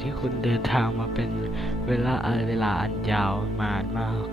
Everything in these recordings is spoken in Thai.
ที่คุณเดินทางมาเป็นเวลาเวลาอันยาวนานมาก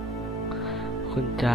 คุณจะ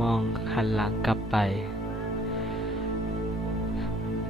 มองหันหลังกลับไป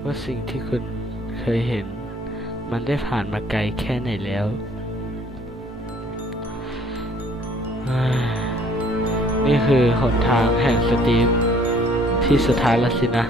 ว่าสิ่งที่คุณเคยเห็น มันได้ผ่านมาไกลแค่ไหนแล้วนี่คือหนทางแห่งสตีฟที่สุดท้ายแล้วสินะ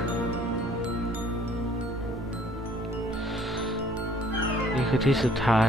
นี่คือที่สุดท้าย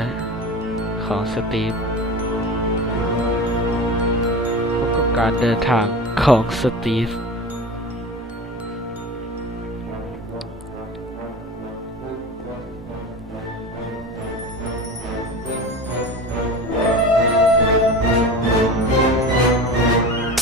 ของสตีฟพบกับการเดินทางของสตีฟ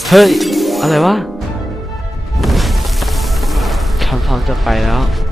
เฮ้ย อะไรวะฉันพร้อมจะไปแล้ว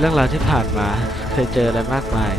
เรื่องราวที่ผ่านมาเคยเจออะไรมากมาย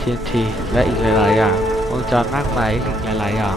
TNT และอีกหลายๆอย่างวงจรมากมายอีกหลายๆอย่าง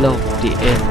โลก The End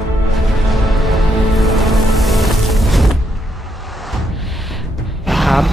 ครับ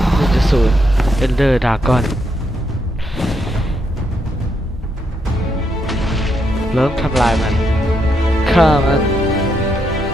1.0 Ender Dragon เริ่มทำลายมันฆ่ามัน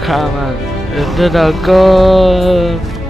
ฆ่ามัน Ender Dragon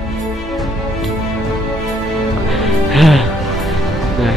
นื่อย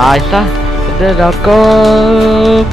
ตายซะ Ender Dragon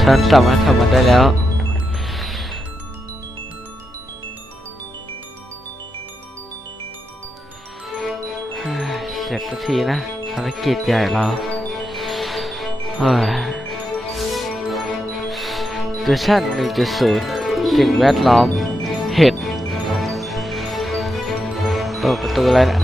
ฉันสามารถทำมันได้แล้วเสร็จสักทีนะภารกิจใหญ่เราเฮ้ย เวอร์ชัน1.0 สิ่งแวดล้อม เห็ด เปิดประตูอะไรนะ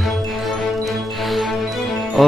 โอ้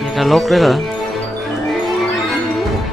มีนรกด้วยเหรอ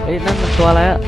เฮ้ย นั่นมันตัวอะไรอะ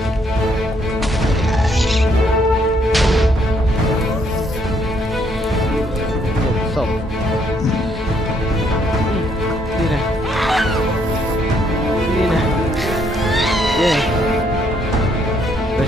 ศพ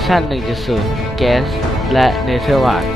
ชัน1.0 แก๊ส และเนเธอร์วาร์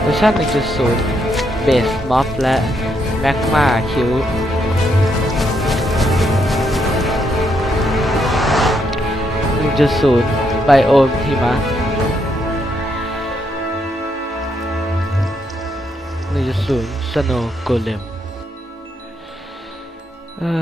เวอร์ชัน1.0 เบสม็อบและแมกมาคิว1.0 ไบโอมหิมะ1.0 สโนโกเลมเอ้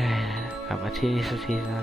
ยกลับมาที่นี่สักทีนะ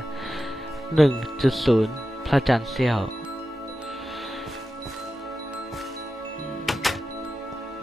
1.0พระจันทร์เสี้ยว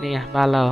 นี่ไงบ้านเรา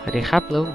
สวัสดีครับลุง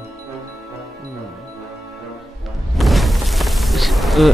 เออ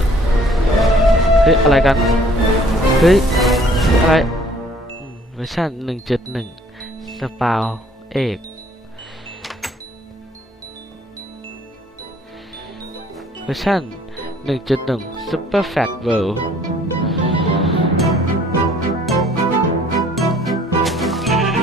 เฮ้ย อะไรกัน เฮ้ย อะไรเวอร์ชัน1.1สปาวเอกเวอร์ชัน 1.1 Super Fat World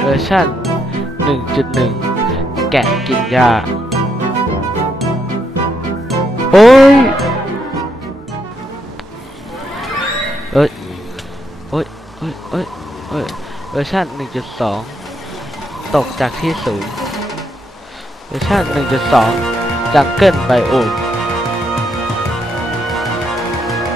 เวอร์ชัน1.1 แกะกินหญ้าโอ้ย เอ้ย โอ้ย โอ้ย โอ้ย โอ้ย เวอร์ชัน1.2 ตกจากที่สูง เวอร์ชัน1.2จังเกิลไบโอม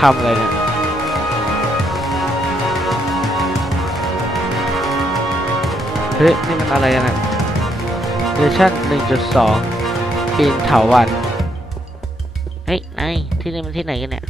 ทำอะไรเนี่ยเฮ้ยนี่มันอะไรกันอะเวอร์ชัน1.2 ปีนเถาวันเฮ้ยนายที่นี่มันที่ไหนกันเนี่ย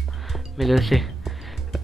ไม่รู้สิ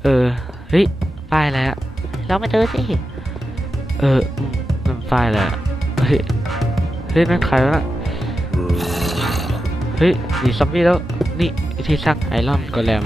เออ เฮ้ย ป้ายอะไรอะเราไม่เจอสิ เอออืมมันป้ายอะไรอะเฮ้ย เฮ้ยนั่นใครวะน่ะเฮ้ยหนีซอมบี้แล้ว นี่วิธีสร้างไอรอนโกเลม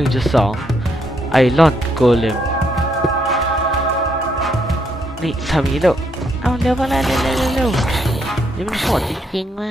1.2 ไอรอนโกเลมนี่ทำอย่างนี้เร็วเอาเร็วมาเลยเร็วเร็วเร็วเร็วนี่มันโหดจริงๆว่ะ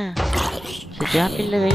สุดยอดไปเลย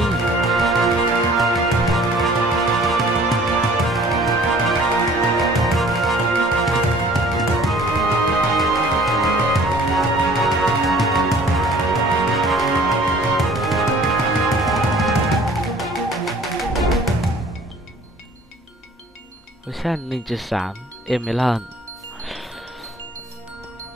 วอร์ชัน1.3 Emerald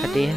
อันนี้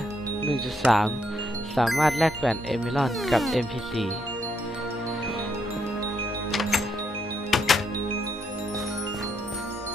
1.3 สามารถแลกแหวน Emerald กับ NPC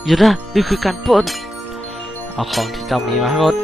หยุดนะนี่คือการปล้นเอาของที่เจ้ามีมาให้หมด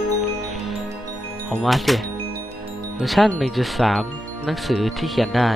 ออกมาสิเวอร์ชัน1.3 หนังสือที่เขียนได้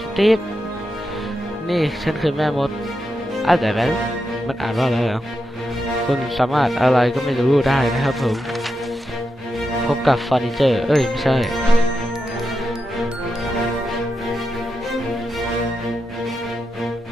สตีฟ นี่ฉันคือแม่มดอะไรแบบมันอ่านว่าอะไรอะคุณสามารถอะไรก็ไม่รู้ได้นะครับผม พบกับเฟอร์นิเจอร์ เอ้ย ไม่ใช่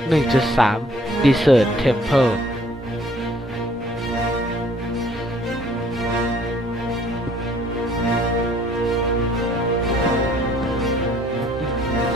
หนึ่งจุดสาม Desert Temple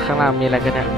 ข้างล่างมีอะไรกันเนี่ย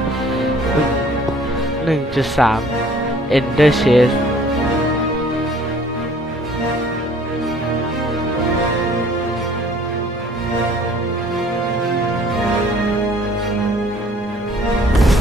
หนึ่งจุดสาม Ender Chase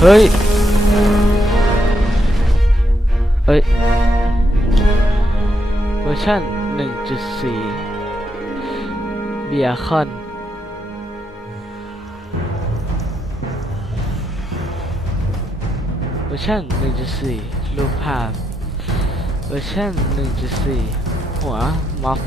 เฮ้ย เฮ้ย เวอร์ชัน1.4เบียคอน อร์ชัน1.4 รูปภาพ เวอร์ชัน1.4 หัวม็อบ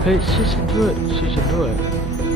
เฮ้ยช่วยฉันด้วยช่วยฉันด้วย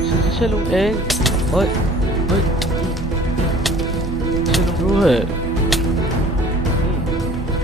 ฉันจะช่วยลุงเองเฮ้ยเฮ้ยช่วยลุงด้วยอื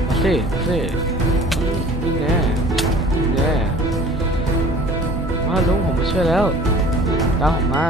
มาสิมาสิอืมนี่แน่นี่แน่มาลุงผมมาช่วยแล้วตามผมมา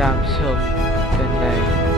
ตามชมเป็นใน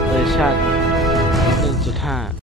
เวอร์ชัน 1.5